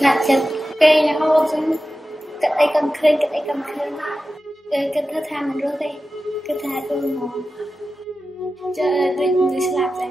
ថាចិត្តគេរហូតចឹងគិតអីក៏ឃើញគិតអីក៏ឃើញគេគិតថាមិនរស់ទេគិតថាទៅមកចាដូចដូចស្លាប់ចឹង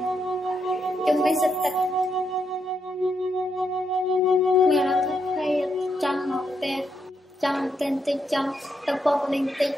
ចឹងមិនសិតទឹកមានអត់ថាចង់មកផ្ទះចង់ទៅតិចចង់ទៅពកលេងតិច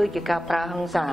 ដូចជាការប្រើហិង្សា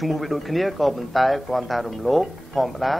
ឈ្មោះវាដូចគ្នាក៏ប៉ុន្តែគ្រាន់តែរំលោភធម្មតា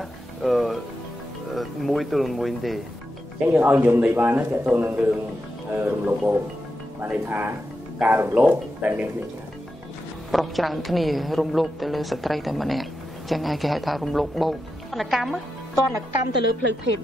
អឺមួយទល់មួយទេអញ្ចឹងយើងឲ្យយមនៃបានតើតទៅនឹងរឿងរំលោភបោកបានន័យថាការរំលោភដែលមានគ្នាច្រើនប្រុសច្រើនគ្នារំលោភទៅលើស្ត្រីតែម្នាក់អញ្ចឹងឯងគេហៅថារំលោភបោកតនកម្មតនកម្មទៅលើផ្លូវភេទ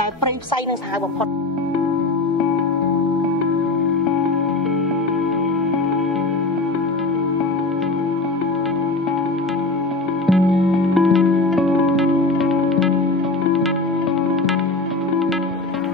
ដែលប្រេងផ្សៃនឹងសាហាវបំផុត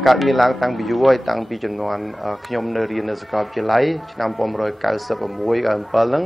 កើតមានឡើងតាំងពីយូរហើយតាំងពីចំនួនខ្ញុំនៅរៀននៅសាកលវិទ្យាល័យឆ្នាំ1996 97ហ្នឹង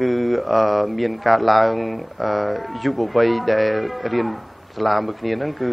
គឺមានកើតឡើងយុវវ័យដែលរៀនសាលាមួយគ្នាហ្នឹងគឺ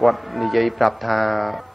គាត់និយាយប្រាប់ថា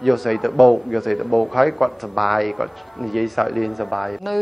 យកស្រីទៅបោកយកស្រីទៅបោកហើយគាត់សប្បាយគាត់និយាយសើចលេងសប្បាយនៅ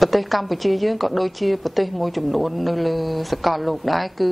ប្រទេសកម្ពុជាយើងក៏ដូចជាប្រទេសមួយចំនួននៅលើសកលលោកដែរគឺ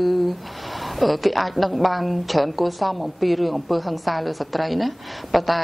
គេអាចដឹងបានច្រើនគួរសមអំពីរឿងអំពើហិង្សាលើស្ត្រីណាប៉ុន្តែ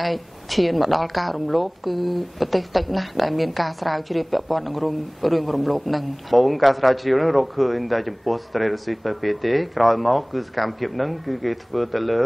ឈានមកដល់ការរំលោភគឺប្រទេសតិចណាស់ដែលមានការស្រាវជ្រាវពាក់ព័ន្ធនឹងរឿងរឿងរំលោភនឹងបងការស្រាវជ្រាវនឹងរកឃើញតែចំពោះស្ត្រីរុស្ស៊ីទៅពេលទេក្រោយមកគឺសកម្មភាពនឹងគឺគេធ្វើទៅលើ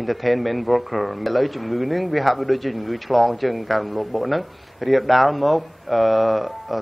entertainment worker ឥឡូវជំងឺនឹងវាហាក់បីដូចជាជំងឺឆ្លងជាងការរំលោភបោកហ្នឹងរៀបដាលមក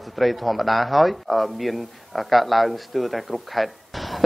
ស្ត្រីធម្មតាហើយមានកើតឡើងស្ទើរតែគ្រប់ខេត្ត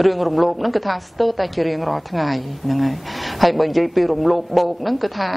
រឿងរំលោភហ្នឹងគឺថាស្ទើរតែជារៀងរាល់ថ្ងៃហ្នឹងហើយហើយបើនិយាយពីរំលោភបោកហ្នឹងគឺថា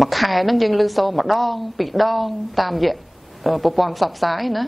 មួយខែហ្នឹងយើងលើសូរម្ដងពីរដងតាមរយៈប្រព័ន្ធផ្សព្វផ្សាយណា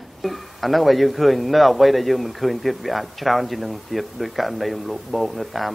អាហ្នឹងបើយើងឃើញនៅអ្វីដែលយើងមិនឃើញទៀតវាអាចច្រើនជាងនឹងទៀតដោយករណីរំលោភបោកនៅតាម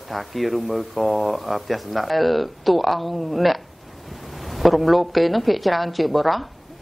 ស្ថាគារឬមើលក៏ផ្ទះសំណាក់ដែលតួអង្គអ្នករំលោភគេហ្នឹងភាគច្រើនជាបរោះ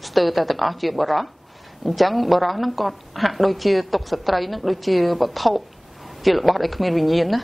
ស្ទើរតែទាំងអស់ជាបរោះអញ្ចឹងបរោះហ្នឹងគាត់ហាក់ដូចជាទុកស្ត្រីហ្នឹងដូចជាវត្ថុជារបស់ដែលគ្មានវិញ្ញាណណា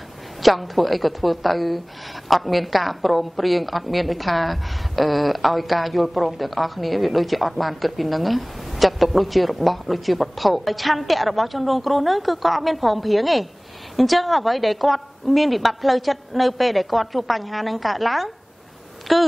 ចង់ធ្វើអីក៏ធ្វើទៅអត់មានការព្រមព្រៀងអត់មានដូចថាឲ្យការយល់ព្រមទាំងអស់គ្នាវាដូចជាអត់បានគិតពីហ្នឹងចាត់ទុកដូចជារបស់ដូចជាវត្ថុឆន្ទៈរបស់ជនរងគ្រោះហ្នឹងគឺគាត់អត់មានព្រមព្រៀងទេអញ្ចឹងអ្វីដែលគាត់មានវិបត្តិផ្លូវចិត្តនៅពេលដែលគាត់ជួបបញ្ហាហ្នឹងកើតឡើងគឺ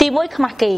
ទី1ខ្មាស់គេ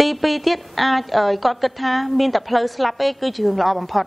ទី2ទៀតអាចគាត់គិតថាមានតែផ្លូវស្លាប់ទេគឺជារឿងល្អបំផុត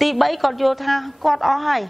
ទី3គាត់យល់ថាគាត់អស់ហើយ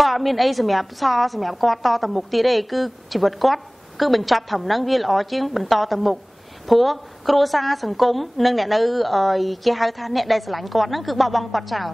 គាត់អត់មានអីសម្រាប់សល់សម្រាប់គាត់តទៅមុខទៀតទេគឺជីវិតគាត់គឺបញ្ចប់ត្រឹមហ្នឹងវាល្អជាងបន្តទៅមុខព្រោះគ្រួសារសង្គមនិងអ្នកនៅគេហៅថាអ្នកដែលស្រឡាញ់គាត់ហ្នឹងគឺបោះបង់គាត់ចោល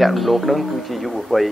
អ្នករំលោភនឹងគឺជាយុវវ័យ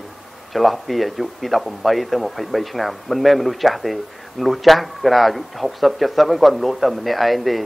ចន្លោះពីអាយុពី18ទៅ23ឆ្នាំមិនមែនមនុស្សចាស់ទេមនុស្សចាស់គេថាអាយុ60 70ហ្នឹងគាត់រំលោភតែម្នាក់ឯងទេ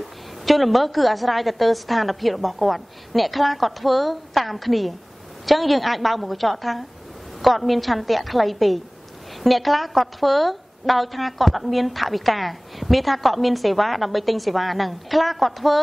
ជនល្មើសគឺអាស្រ័យទៅលើស្ថានភាពរបស់គាត់អ្នកខ្លះគាត់ធ្វើតាមគ្នាអញ្ចឹងយើងអាចបើកមុខកញ្ចក់ថាគាត់មានឆន្ទៈខ្លីពេកអ្នកខ្លះគាត់ធ្វើដោយថាគាត់អត់មានថវិកាមានថាគាត់មានសេវាដើម្បីទិញសេវាហ្នឹងខ្លះគាត់ធ្វើ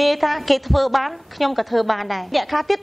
មានថាគេធ្វើបានខ្ញុំក៏ធ្វើបានដែរអ្នកខ្លះទៀត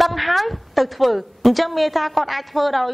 ដឹងហើយទៅធ្វើអញ្ចឹងមានថាគាត់អាចធ្វើដោយ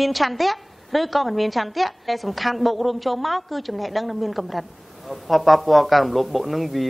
មានឆន្ទៈឬក៏មិនមានឆន្ទៈតែសំខាន់បូករួមចូលមកគឺចំណេះដឹងនៅមានកម្រិតផលប៉ះពាល់ការរំលោភបុកនឹងវា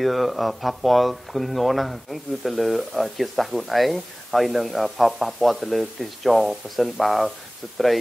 ប៉ះពាល់ធ្ងន់ធ្ងរណាស់ហ្នឹងគឺទៅលើជាតិសាសន៍ខ្លួនឯងហើយនឹងផលប៉ះពាល់ទៅលើទេសចរប្រសិនបើស្ត្រី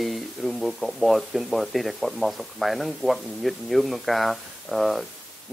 ឬមួយក៏បរជនបរទេសដែលគាត់មកស្រុកខ្មែរហ្នឹងគាត់ញញឹតញើមក្នុងការ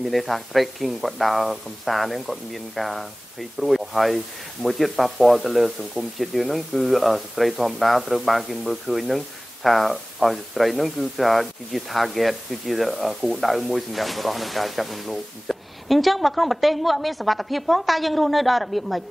មានន័យថា trekking គាត់ដើរកំសាន្តហ្នឹងគាត់មានការភ័យព្រួយហើយមួយទៀតប៉ះពាល់ទៅលើសង្គមជាតិយើងហ្នឹងគឺស្ត្រីធម្មតាត្រូវបានគេមើលឃើញហ្នឹងថាឲ្យស្ត្រីហ្នឹងគឺថាគឺជា target គឺជាគោលដៅមួយសម្រាប់បរិសុទ្ធក្នុងការចាប់រំលោភអញ្ចឹងបើក្នុងប្រទេសមួយអត់មានសវត្ថភាពផងតើយើងរស់នៅដោយរបៀបម៉េច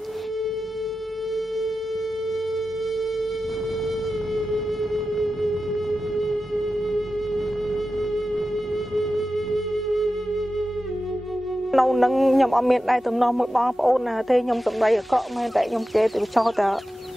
នៅនឹងខ្ញុំអត់មានដែរទំនាស់មួយបងប្អូនណាទេខ្ញុំសំដីអកមែនតែខ្ញុំចេះទៅចោលតែ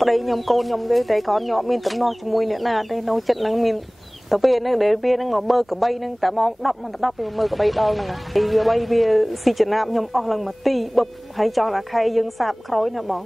ប្តីខ្ញុំកូនខ្ញុំទេតែគ្រាន់ខ្ញុំអត់មានទំនាស់ជាមួយអ្នកណាទេនៅចិត្តនឹងមានទៅវានឹងដែលវានឹងមកមើលកបីនឹងតែម៉ោង10មិនដល់វាមើលកបីដល់ហ្នឹងហើយវាបីវាស៊ីចំណាប់ខ្ញុំអស់ឡើងមួយទីបឹបហើយចង់អាខែយើងសាបក្រោយណាបង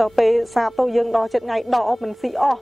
ដល់ពេលសាបទៅយើងដល់ចិត្តថ្ងៃដកមិនស៊ីអស់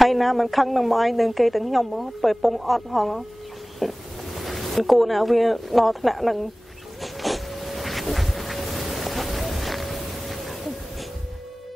ហើយណាមិនខឹងនឹងម៉ែនឹងគេទាំងខ្ញុំពេលពងអត់ផង គូណាវាដល់ថ្នាក់នឹង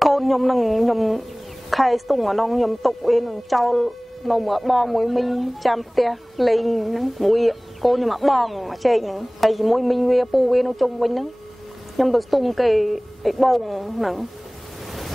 កូនខ្ញុំនឹងខ្ញុំខែស្ទង់អានោះខ្ញុំទុកវានឹងចោលនៅមួយបងមួយមីងចាំផ្ទះលេងហ្នឹងមួយកូនខ្ញុំមកបងមកជែកហ្នឹងហើយជាមួយមីងវាពូវានៅជុំវិញហ្នឹងខ្ញុំទៅស្ទង់គេឯបងហ្នឹង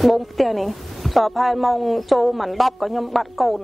បងផ្ទះនេះតបហើយម៉ោងចូលមិន10ក៏ខ្ញុំបាត់កូន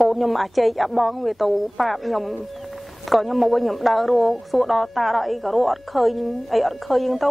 កូនខ្ញុំអាជែកអាបងវាទៅប្រាប់ខ្ញុំ ក៏ខ្ញុំមកវិញខ្ញុំដើររស់សួរដល់តាដល់អីក៏រស់អត់ឃើញអីអត់ឃើញហ្នឹងទៅ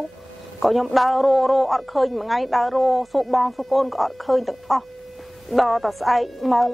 ក៏ខ្ញុំដើររស់រស់អត់ឃើញមួយថ្ងៃដើររស់សួរបងសួរកូនក៏អត់ឃើញទាំងអស់ដល់តែស្អែកម៉ោង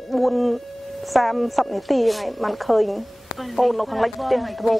4 30នាទីហ្នឹងឯងมันឃើញកូននៅខាងលិចផ្ទះត្បូង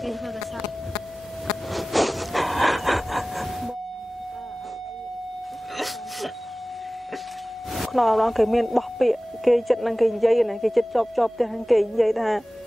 ខ្នងដល់គេមានបោះពាកគេចិត្តនឹងគេនិយាយណាគេចិត្តជាប់ជាប់ផ្ទះហ្នឹងគេនិយាយថាកូន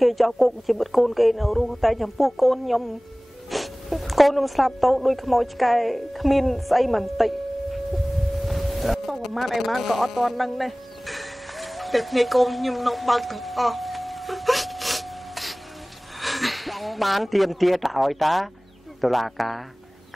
គេចោលគុកជីវិតកូនគេនៅរស់តែចំពោះកូនខ្ញុំកូនខ្ញុំស្លាប់ទៅដោយខ្មោចឆ្កែគ្មានស្អីមិនតិចទៅប្រហែលអីម៉ានក៏អត់ទាន់ដឹងដែរតែភ្នែកកូនខ្ញុំនៅបើកទាំងអស់ចង់បានទៀមទាទៅឲ្យតាតុលាការ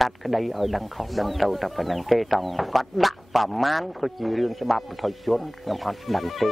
កាត់ក្តីឲ្យដឹងខុសដឹងត្រូវតែប៉ុណ្្នឹងទេតង់គាត់ដាក់ប្រមាណក៏ជារឿងច្បាប់បន្ថយជនខ្ញុំអត់ដឹងទេ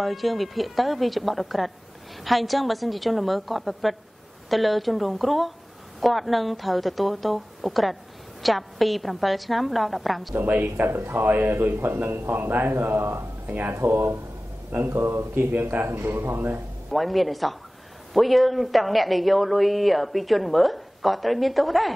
បើយើងវិភាគទៅវាជាបទអក្រិតហើយអញ្ចឹងបើសិនជាជនល្មើសគាត់ប្រព្រឹត្តទៅលើជនរងគ្រោះគាត់នឹងត្រូវទទួលទោសអក្រិតចាប់ពី7ឆ្នាំដល់15ឆ្នាំដើម្បីកាត់បន្ថយរួចផុតនឹងផងដែរក៏អាជ្ញាធរនឹងក៏គិះវាងការសម្រួលផងដែរមិនមានអីសោះព្រោះយើងទាំងអ្នកដែលយកលុយពីជនល្មើសក៏ត្រូវមានទោសដែរ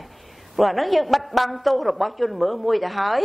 ព្រោះអាហ្នឹងយើងបាត់បង់ទោសរបស់ជនល្មើសមួយទៅហើយ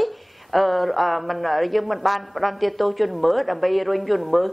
អឺมันយើងមិនបានផ្ដន់ទាទោសជនមើលដើម្បីរុញជនមើល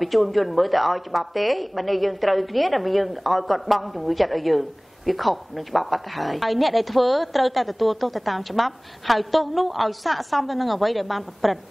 បញ្ជូនជនមើលទៅឲ្យច្បាប់ទេបើនេះយើងត្រូវគ្នាដើម្បីយើងឲ្យគាត់បង់ជំងឺចិត្តឲ្យយើងវាខុសនឹងច្បាប់បាត់ទៅហើយហើយអ្នកដែលធ្វើត្រូវតែទទួលទោសទៅតាមច្បាប់ហើយទោសនោះឲ្យស័ក្តិសមទៅនឹងអ្វីដែលបានប្រព្រឹត្ត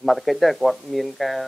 សមត្ថកិច្ចដែរគាត់មានការ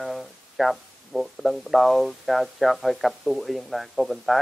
ចាប់បកប្តឹងផ្ដាល់ការចាប់ហើយកាត់ទោសអីយ៉ាងដែរក៏ប៉ុន្តែ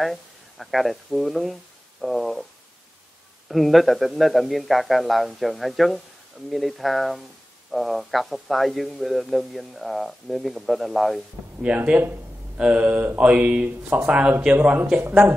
អាការដែលធ្វើនឹងអឺនៅតែនៅតែមានការកើនឡើងអញ្ចឹងហើយអញ្ចឹង មានន័យថាការផ្សព្វផ្សាយយើងវានៅមាននៅមានកម្រិតនៅឡើយយ៉ាងទៀតអឺឲ្យផ្សព្វផ្សាយឲ្យប្រជាពលរដ្ឋចេះប្តឹង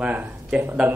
បាទចេះប្តឹង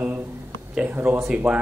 ចេះរកសេវា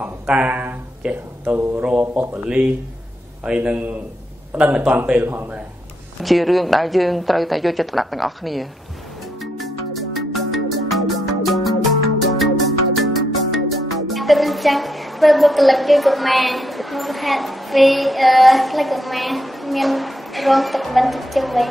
អង្គការចេះទៅរកប៉ុស្តិ៍ប៉ូលីសហើយនឹងប្តឹងឲ្យតាន់ពេលផងដែរជារឿងដែលយើងត្រូវតែយកចិត្តទុកដាក់ទាំងអស់គ្នាទៅនឹងចាស់ ធ្វើបុគ្គលិកគឺកុមារមកថាពីអឺផ្លេចកុមារមានរងទឹកបិណ្ឌទឹកជុំវិញ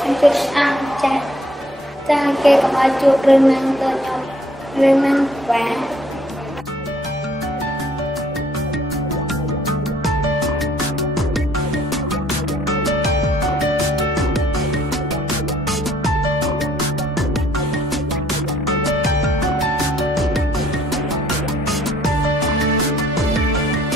ខ្ញុំគិតអស់ចាស់ចាស់គេកុំឲ្យជួបរឿងហ្នឹងដូចខ្ញុំរឿងហ្នឹងបាទ